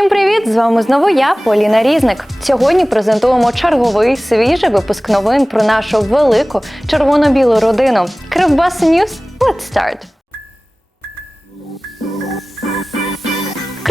Всім привіт! З вами знову я, Поліна Різник. Сьогодні презентуємо черговий свіжий випуск новин про нашу велику червоно-білу родину. Кривбас News. Let's start!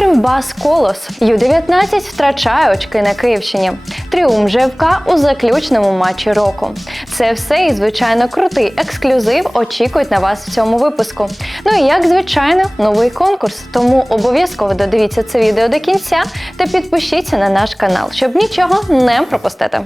Кривбас Колос Ю-19 втрачає очки на Київщині. Тріумф ЖФК у заключному матчі року. Це все і звичайно крутий ексклюзив очікують на вас в цьому випуску. Ну і як звичайно, новий конкурс. Тому обов'язково додивіться це відео до кінця та підпишіться на наш канал, щоб нічого не пропустити.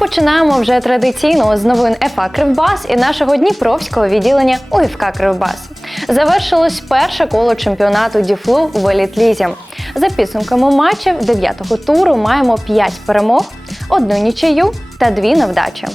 Починаємо вже традиційно з новин ФА Кривбас і нашого дніпровського відділення УФК Кривбас. Завершилось перше коло чемпіонату Діфлу в еліт-лізі. За підсумками матчів 9-го туру маємо 5 перемог, одну нічию та дві невдачі.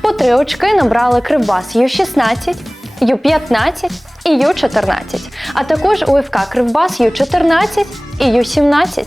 По три очки набрали Кривбас Ю-16, Ю-15 і Ю-14, а також УФК Кривбас Ю-14 і Ю-17.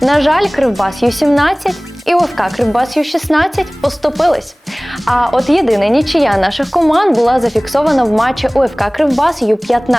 На жаль, Кривбас Ю-17 і УФК Кривбас Ю-16 поступились. А от єдина нічия наших команд була зафіксована в матчі УФК Кривбас Ю-15.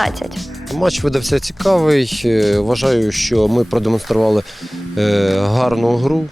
Матч видався цікавий. Е, Вважаю, що ми продемонстрували е, гарну гру.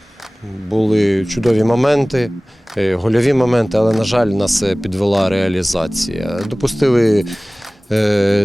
Були чудові моменти, е, гольові моменти, але, на жаль, нас підвела реалізація. Допустили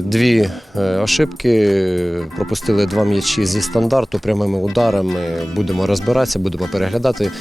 дві е, ошибки, пропустили два м'ячі зі стандарту прямими ударами. Будемо розбиратися, будемо переглядати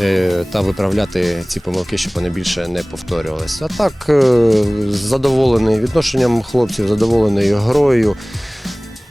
е, та виправляти ці помилки, щоб вони більше не повторювалися. А так, е, задоволений відношенням хлопців, задоволений грою.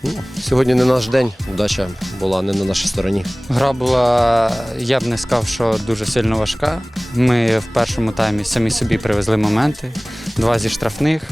Ну, сьогодні не наш день, удача була не на нашій стороні. Гра була, я б не сказав, що дуже сильно важка. Ми в першому таймі самі собі привезли моменти, два зі штрафних,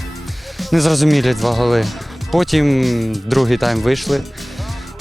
незрозумілі два голи. Потім другий тайм вийшли,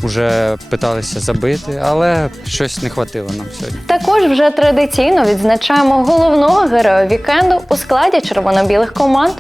вже питалися забити, але щось не хватило нам сьогодні. Також вже традиційно відзначаємо головного героя вікенду у складі червоно-білих команд.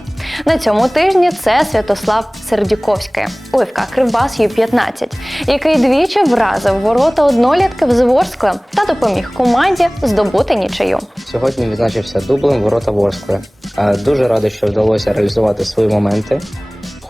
На цьому тижні це Святослав Сердюковський, УФК Кривбас Ю-15, який двічі вразив ворота однолітків з Ворсклем та допоміг команді здобути нічию. Сьогодні відзначився дублем ворота Ворскли. Е, Дуже радий, що вдалося реалізувати свої моменти.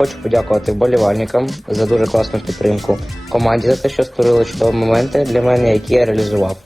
Хочу подякувати вболівальникам за дуже класну підтримку, команді за те, що створили чудові моменти для мене, які я реалізував,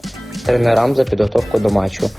тренерам за підготовку до матчу.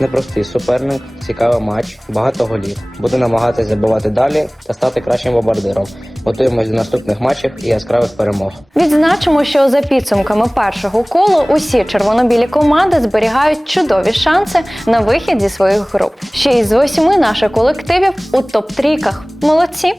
Непростий суперник, цікавий матч, багато голів. Буду намагатися забивати далі та стати кращим бомбардиром. Готуємось до наступних матчів і яскравих перемог. Відзначимо, що за підсумками першого кола усі червоно-білі команди зберігають чудові шанси на вихід зі своїх груп. Шість з восьми наших колективів у топ-трійках. Молодці!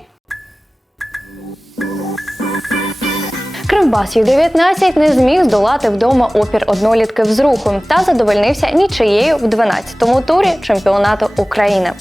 Кривбас Ю-19 не зміг здолати вдома опір однолітків з руху та задовольнився нічиєю в 12-му турі чемпіонату України.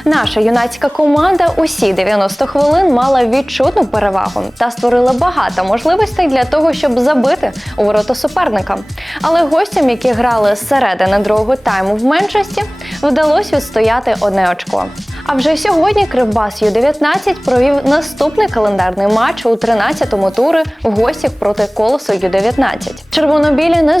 Наша юнацька команда усі 90 хвилин мала відчутну перевагу та створила багато можливостей для того, щоб забити у ворота суперника. Але гостям, які грали з середини другого тайму в меншості, вдалося відстояти одне очко. А вже сьогодні Кривбас Ю-19 провів наступний календарний матч у 13-му турі в гостях проти Колосу Ю-19. Червонобілі не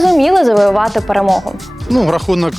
зуміли завоювати перемогу. Ну, рахунок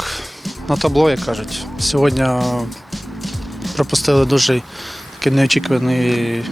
на табло, як кажуть. Сьогодні пропустили дуже такий неочікуваний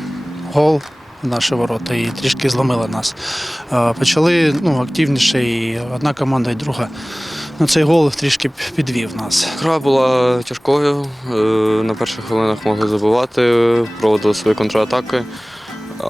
гол в наші ворота і трішки зломили нас. Почали ну, активніше і одна команда, і друга. Ну, цей гол трішки підвів нас. Гра була тяжкою. е, На перших хвилинах могли забивати, проводили свої контратаки,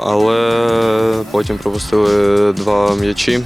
але потім пропустили два м'ячі.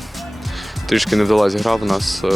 Трішки не вдалася гра в нас, е,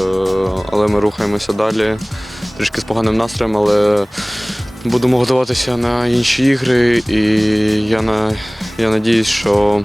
але ми рухаємося далі. Трішки з поганим настроєм, але будемо готуватися на інші ігри і я, на, я надіюсь, що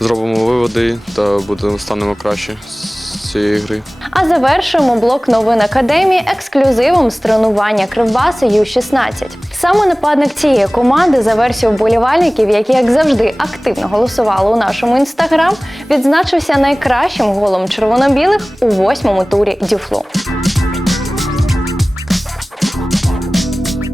зробимо виводи та будемо станемо краще цієї гри. А завершуємо блок новин академії ексклюзивом з тренування Кривбасу Ю-16. Саме нападник цієї команди за версією вболівальників, які як завжди активно голосували у нашому інстаграм, відзначився найкращим голом червоно-білих у восьмому турі Дюфлу.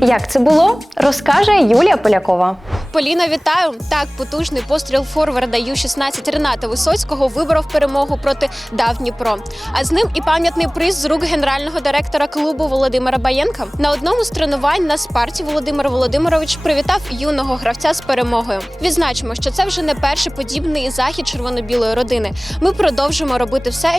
Як це було, розкаже Юлія Полякова. Поліна, вітаю! Так, потужний постріл форварда Ю-16 Рената Висоцького виборов перемогу проти ДАВ Дніпро. А з ним і пам'ятний приз з рук генерального директора клубу Володимира Баєнка. На одному з тренувань на спарті Володимир Володимирович привітав юного гравця з перемогою. Відзначимо, що це вже не перший подібний захід червоно-білої родини. Ми продовжимо робити все,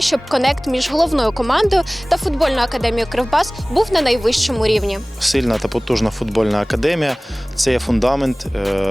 щоб конект між головною командою та футбольною академією Кривбас був на найвищому рівні. сильна та потужна футбольна академія це є фундамент е,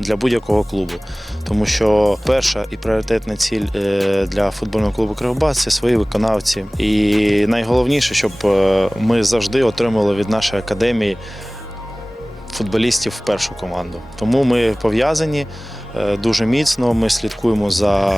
для будь-якого клубу. Тому що перша і пріоритетна ціль е, для футбольного клубу Кривбас це свої виконавці. І найголовніше, щоб е, ми завжди отримали від нашої академії футболістів в першу команду. Тому ми пов'язані е, дуже міцно. Ми слідкуємо за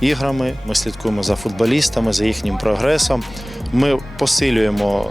іграми, ми слідкуємо за футболістами, за їхнім прогресом. Ми посилюємо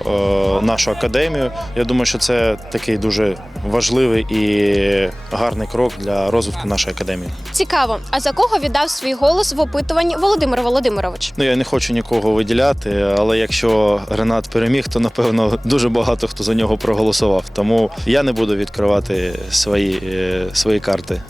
е, нашу академію. Я думаю, що це такий дуже важливий і гарний крок для розвитку нашої академії. Цікаво, а за кого віддав свій голос в опитуванні Володимир Володимирович? Ну я не хочу нікого виділяти, але якщо Ренат переміг, то напевно дуже багато хто за нього проголосував. Тому я не буду відкривати свої, е, свої карти.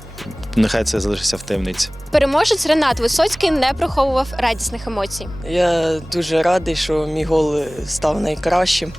Нехай це залишиться в таємниці. Переможець Ренат Висоцький не приховував радісних емоцій. Я дуже радий, що мій гол став найкращим.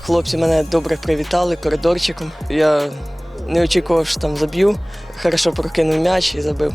Хлопці мене добре привітали коридорчиком. Я не очікував, що там заб'ю. Хорошо прокинув м'яч і забив.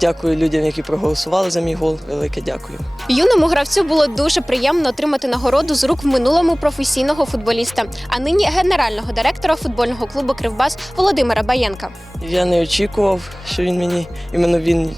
Дякую людям, які проголосували за мій гол. Велике дякую. Юному гравцю було дуже приємно отримати нагороду з рук в минулому професійного футболіста, а нині генерального директора футбольного клубу Кривбас Володимира Баєнка. Я не очікував, що він мені, іменно він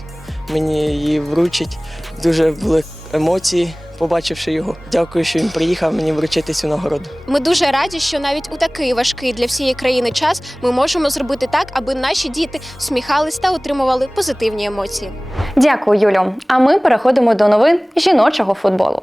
мені її вручить. Дуже були емоції, побачивши його. Дякую, що він приїхав мені вручити цю нагороду. Ми дуже раді, що навіть у такий важкий для всієї країни час ми можемо зробити так, аби наші діти сміхались та отримували позитивні емоції. Дякую, Юлю. А ми переходимо до новин жіночого футболу.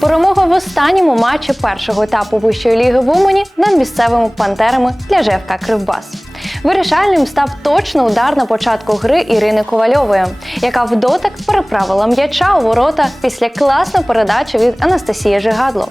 Перемога в останньому матчі першого етапу вищої ліги в Умані над місцевими пантерами для ЖФК Кривбас. Вирішальним став точно удар на початку гри Ірини Ковальової, яка в дотик переправила м'яча у ворота після класної передачі від Анастасії Жигадло.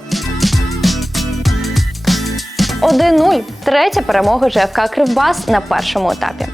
1-0. Третя перемога ЖФК Кривбас на першому етапі.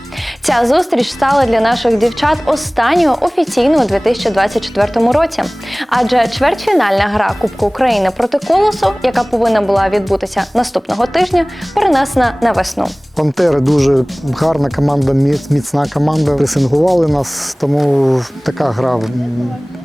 Ця зустріч стала для наших дівчат останньою офіційною у 2024 році. Адже чвертьфінальна гра Кубку України проти Колосу, яка повинна була відбутися наступного тижня, перенесена на весну. Пантери дуже гарна команда, міц- міцна команда. Пресингували нас, тому така гра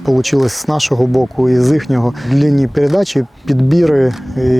вийшла з нашого боку і з їхнього. Длінні передачі, підбіри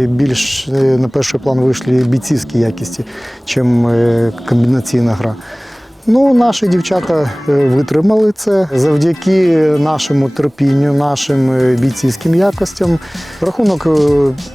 більш е, на перший план вийшли бійцівські якісті, чим е, комбінаційна гра. Ну, наші дівчата е, витримали це завдяки нашому терпінню, нашим е, бійцівським якостям. Рахунок е,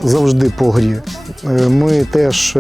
завжди по грі. Ми теж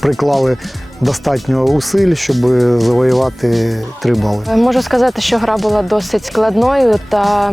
приклали достатньо усиль, щоб завоювати три бали. Можу сказати, що гра була досить складною та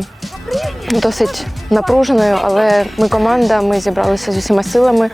досить напруженою, але ми команда, ми зібралися з усіма силами,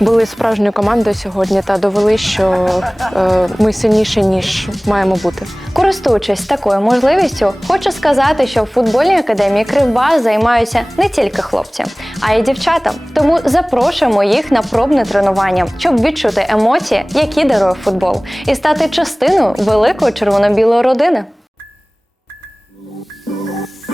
були справжньою командою сьогодні та довели, що е, ми сильніші, ніж маємо бути. Користуючись такою можливістю, хочу сказати, що в футбольній академії Кривбас займаються не тільки хлопці, а й дівчата. Тому запрошуємо їх на пробне тренування, щоб відчути емоції, які дарує футбол, і стати частиною великої червоно-білої родини.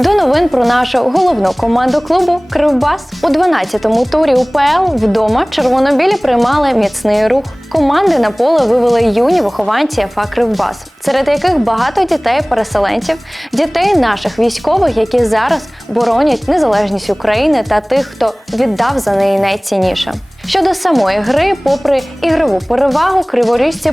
До новин про нашу головну команду клубу Кривбас у 12-му турі УПЛ вдома червоно-білі приймали міцний рух. Команди на поле вивели юні вихованці ФА Кривбас, серед яких багато дітей-переселенців, дітей наших військових, які зараз боронять незалежність України та тих, хто віддав за неї найцінніше. Щодо самої гри, попри ігрову перевагу, криворіжці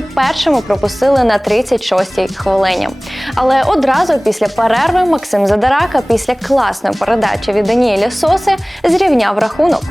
першими пропустили на 36-й хвилині. Але одразу після перерви Максим Задарака після класної передачі від Даніеля Соси зрівняв рахунок.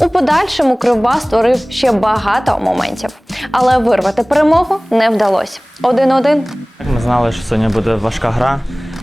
У подальшому Кривбас створив ще багато моментів, але вирвати перемогу не вдалося. 1-1. Ми знали, що сьогодні буде важка гра,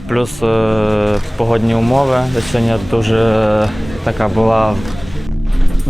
плюс е, погодні умови. Сьогодні дуже е, така була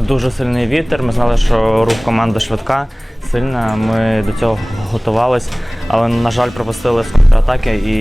дуже сильний вітер. Ми знали, що рух команди швидка, сильна. Ми до цього готувалися, але, на жаль, пропустили з контратаки і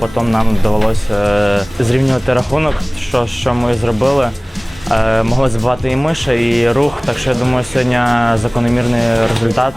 потім нам довелося е, зрівнювати рахунок, що, що ми зробили. Е, Могли забивати і миша, і рух. Так що я думаю, сьогодні закономірний результат.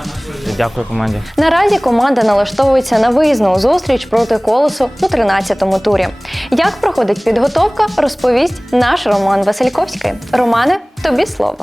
Дякую команді. Наразі команда налаштовується на виїзну зустріч проти колосу у 13-му турі. Як проходить підготовка, розповість наш Роман Васильковський. Романе, тобі слово.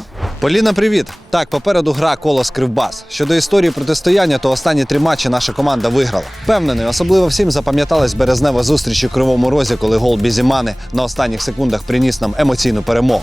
Поліна, привіт! Так, попереду гра колос Кривбас. Щодо історії протистояння, то останні три матчі наша команда виграла. Впевнений, особливо всім запам'яталась березнева зустріч у Кривому Розі, коли гол Бізімани на останніх секундах приніс нам емоційну перемогу.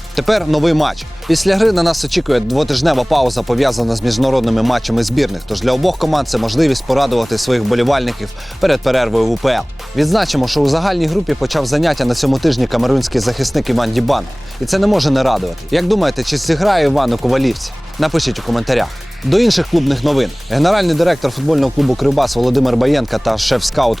Тепер новий матч. Після гри на нас очікує двотижнева пауза, пов'язана з міжнародними матчами збірних. Тож для обох команд це можливість порадувати своїх болівальників перед перервою в УПЛ. Відзначимо, що у загальній групі почав заняття на цьому тижні камерунський захисник Іван Дібан. І це не може не радувати. Як думаєте, чи зіграє Іван у Ковалівці? Напишіть у коментарях. До інших клубних новин. Генеральний директор футбольного клубу Кривбас Володимир Баєнка та шеф-скаут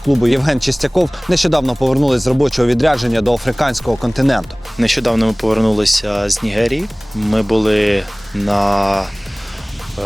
клубу Євген Чистяков нещодавно повернулись з робочого відрядження до африканського континенту. Нещодавно ми повернулися з Нігерії. Ми були на е,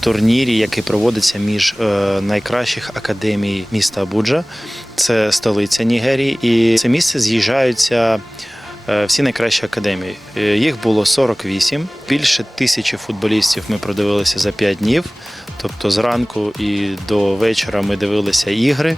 турнірі, який проводиться між е, найкращих академій міста Абуджа. Це столиця Нігерії, і це місце з'їжджаються. Е, Всі найкращі академії. Е, Їх було 48. Більше тисячі футболістів ми продивилися за 5 днів. Тобто зранку і до вечора ми дивилися ігри.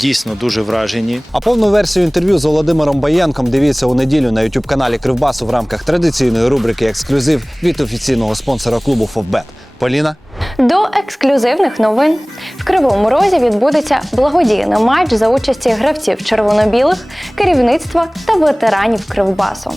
Дійсно дуже вражені. А повну версію інтерв'ю з Володимиром Баєнком дивіться у неділю на youtube каналі Кривбасу в рамках традиційної рубрики Ексклюзив від офіційного спонсора клубу Фовбет. Поліна. До ексклюзивних новин в Кривому Розі відбудеться благодійний матч за участі гравців червоно-білих, керівництва та ветеранів Кривбасу.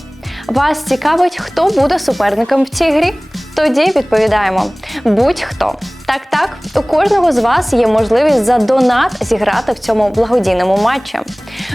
Вас цікавить, хто буде суперником в цій грі? Тоді відповідаємо: будь-хто. Так, так, у кожного з вас є можливість за донат зіграти в цьому благодійному матчі.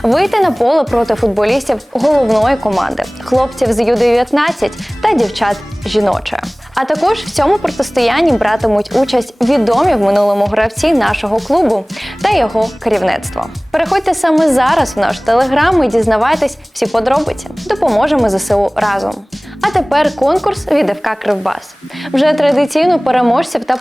Вийти на поле проти футболістів головної команди, хлопців з Ю-19 та дівчат жіночої. А також в цьому протистоянні братимуть участь відомі в минулому гравці нашого клубу та його керівництво. Переходьте саме зараз в наш телеграм і дізнавайтесь всі подробиці. Допоможемо ЗСУ разом. А тепер конкурс від ФК Кривбас. Вже традиційно переможців та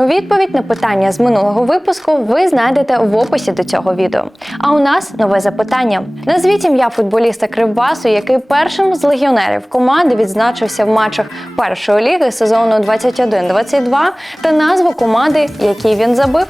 правильну відповідь на питання з минулого випуску ви знайдете в описі до цього відео. А у нас нове запитання: назвіть ім'я футболіста Кривбасу, який першим з легіонерів команди відзначився в матчах першої ліги сезону 21-22 та назву команди, якій він забив.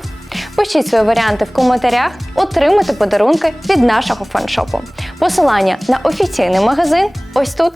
Пишіть свої варіанти в коментарях, отримайте подарунки від нашого фаншопу. Посилання на офіційний магазин ось тут.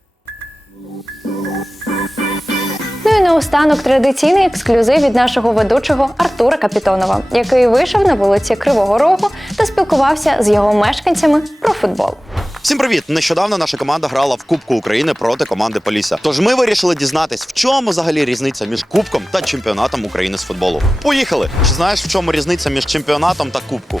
І наостанок традиційний ексклюзив від нашого ведучого Артура Капітонова, який вийшов на вулиці Кривого Рогу та спілкувався з його мешканцями про футбол. Всім привіт! Нещодавно наша команда грала в Кубку України проти команди Полісся. Тож ми вирішили дізнатись, в чому взагалі різниця між Кубком та чемпіонатом України з футболу. Поїхали! Чи знаєш, в чому різниця між чемпіонатом та Кубку?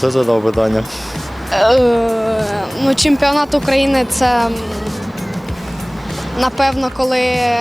Це задав питання. ну, чемпіонат України це напевно, коли е,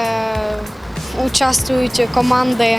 участвують команди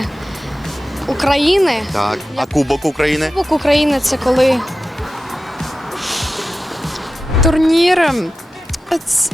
України. Так. А Кубок України? Кубок України це коли турнір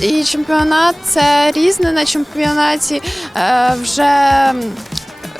і чемпіонат це різне на чемпіонаті. е, Вже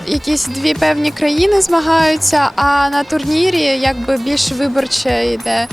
якісь дві певні країни змагаються, а на турнірі якби більш виборче йде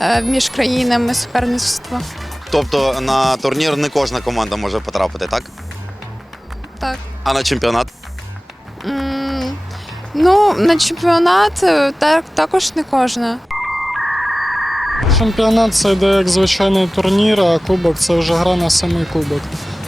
е, між країнами суперництво. Тобто на турнір не кожна команда може потрапити, так? Так. А на чемпіонат? М, Ну, на чемпіонат е, так, також не кожна. Чемпіонат це йде як звичайний турнір, а кубок це вже гра на самий кубок.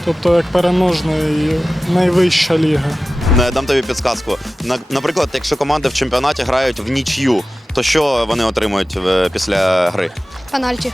Тобто як переможний найвища ліга. Ну, я дам тобі підсказку. На- Наприклад, якщо команди в чемпіонаті грають в нічю, то що вони отримують е, після гри? пенальті.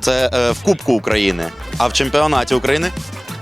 Це е, в Кубку України. А в чемпіонаті України?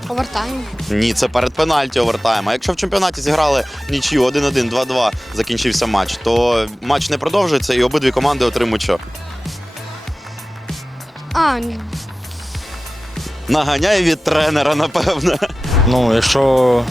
Овертайм. Ні, це перед пенальті овертайм. А якщо в чемпіонаті зіграли нічию 1-1, 2-2, закінчився матч, то матч не продовжується і обидві команди отримують що? А, ні. Наганяє від тренера, напевно. Ну, якщо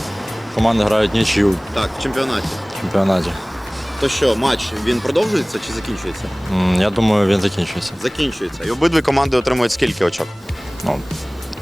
команди грають нічию Так, в чемпіонаті. в чемпіонаті, То що, матч він продовжується чи закінчується? м, я думаю, він закінчується. Закінчується. І обидві команди отримують скільки очок? Ну,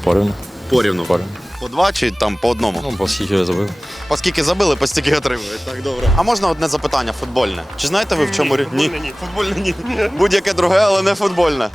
порівну. Порівну. Порівну. По два чи там по одному? Ну, по скільки я забив. Оскільки забили, по стільки отримують. Так, добре. А можна одне запитання футбольне? Чи знаєте ви в чому рі- Ні? Футбольне ні. Будь-яке друге, але не футбольне.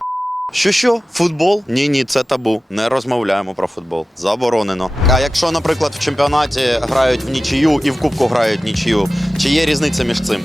Що що? Футбол? Ні, ні, це табу. Не розмовляємо про футбол. Заборонено. А якщо, наприклад, в чемпіонаті грають в нічию і в кубку грають в нічию, чи є різниця між цим?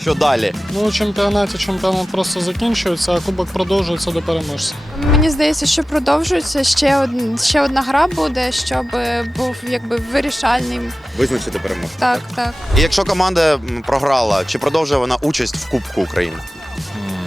Що далі? Ну, у чемпіонаті чемпіонат просто закінчується, а кубок продовжується до переможця. Мені здається, що продовжується ще од... ще одна гра буде, щоб е, був якби вирішальний. Визначити перемогу. Так, так. І якщо команда програла, чи продовжує вона участь в Кубку України?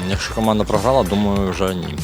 Якщо команда програла, думаю, вже ні.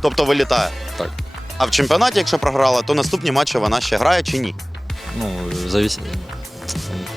Тобто вилітає. Так. А в чемпіонаті, якщо програла, то наступні матчі вона ще грає чи ні? Ну, завіс...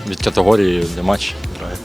від категорії, де матч грає.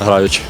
Граючи.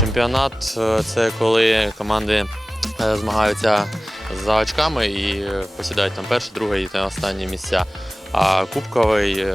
Чемпіонат е, це коли команди е, змагаються за очками і е, посідають там перше, друге і та останні місця. А кубковий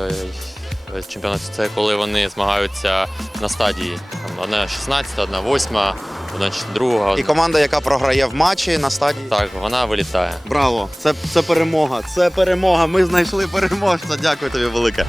чемпіонат це коли вони змагаються на стадії. Одна 16, одна 8, одна 2. І команда, яка програє в матчі на стадії. Так, вона вилітає. Браво! Це, це перемога. Це перемога. Ми знайшли переможця. Дякую тобі велике.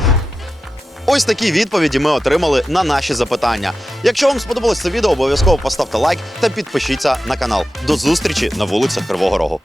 Ось такі відповіді ми отримали на наші запитання. Якщо вам сподобалось це відео, обов'язково поставте лайк та підпишіться на канал. До зустрічі на вулицях Кривого Рогу.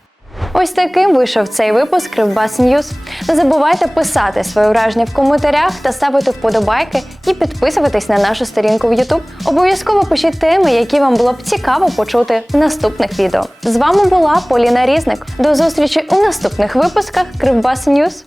Ось таким вийшов цей випуск Кривбас Ньюз. Не забувайте писати свої враження в коментарях та ставити вподобайки і підписуватись на нашу сторінку в YouTube. Обов'язково пишіть теми, які вам було б цікаво почути в наступних відео. З вами була Поліна Різник. До зустрічі у наступних випусках Кривбас Ньюз.